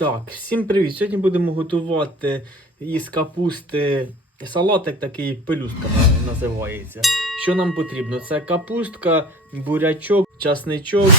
Так, всім привіт! Сьогодні будемо готувати із капусти салатик такий пелюстка називається. Що нам потрібно? Це капустка, бурячок, часничок,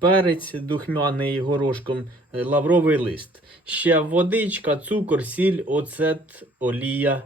перець духмяний горошком, лавровий лист. Ще водичка, цукор, сіль, оцет, олія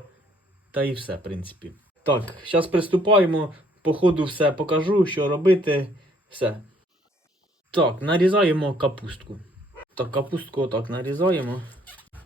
та і все, в принципі. Так, зараз приступаємо. По ходу все покажу, що робити. Все. Так, нарізаємо капустку. Так, капустку отак нарізаємо,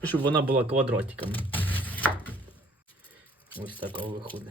щоб вона була квадратиками. Ось така виходить.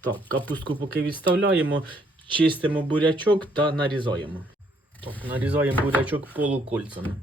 Так, капустку поки відставляємо, чистимо бурячок та нарізаємо. Так, нарізаємо бурячок полукольцями.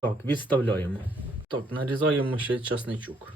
Так, відставляємо. Так, нарізаємо ще часничок.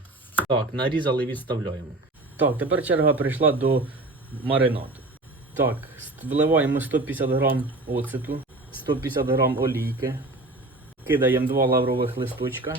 Так, нарізали, відставляємо. Так, тепер черга прийшла до маринаду. Так, вливаємо 150 грам оцету, 150 грам олійки, кидаємо 2 лаврових листочка,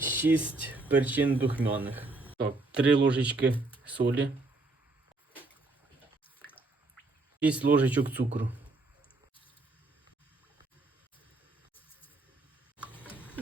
6 перчин духмяних. Так, 3 ложечки солі, 6 ложечок цукру.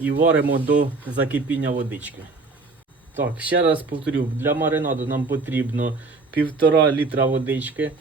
І варимо до закипіння водички. Так, ще раз повторю, для маринаду нам потрібно 1,5 літра водички,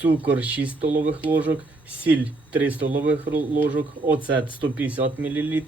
цукор 6 столових ложок, сіль 3 столових ложок, оцет 150 мл,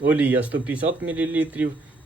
олія 150 мл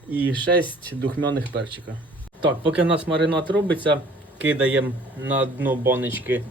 і 6 духмяних перчика. Так, поки у нас маринад робиться, кидаємо на дно баночки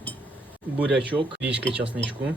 бурячок, трішки часничку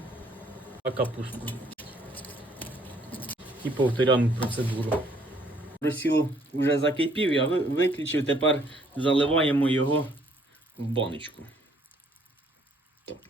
та капусту. І повторяємо процедуру. Розсіл вже закипів, я виключив, тепер заливаємо його в баночку.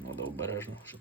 Треба обережно, щоб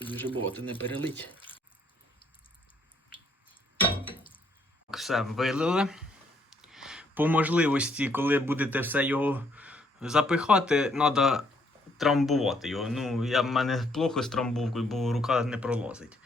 дуже багато не перелить. Все, вилили. По можливості, коли будете все його запихати, треба трамбувати його. Ну, я в мене плохо з трамбовкою, бо рука не пролазить.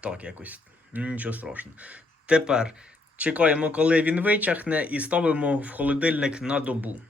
Так, якось. Нічого страшного. Тепер чекаємо, коли він вичахне, і ставимо в холодильник на добу.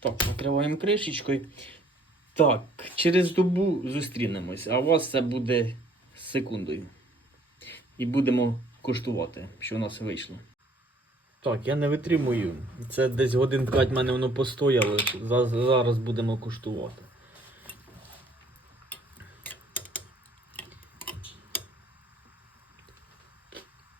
Так, накриваємо кришечкою. Так, через добу зустрінемось, а у вас це буде секундою. І будемо куштувати, що у нас вийшло. Так, я не витримую. Це десь годин 5 мене воно постояло. Зараз будемо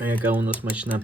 А яке воно смачне.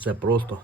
Це просто.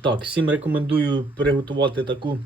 Так, всім рекомендую приготувати таку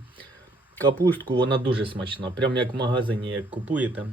капустку, вона дуже смачна. Прям як в магазині, як купуєте.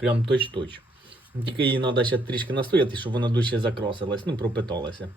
Прям точ-точ. Тільки її треба ще трішки настояти, щоб вона дужче закрасилась, ну, пропиталася.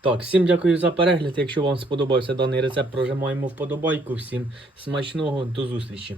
Так, всім дякую за перегляд. Якщо вам сподобався даний рецепт, прожимаємо вподобайку. Всім смачного, до зустрічі!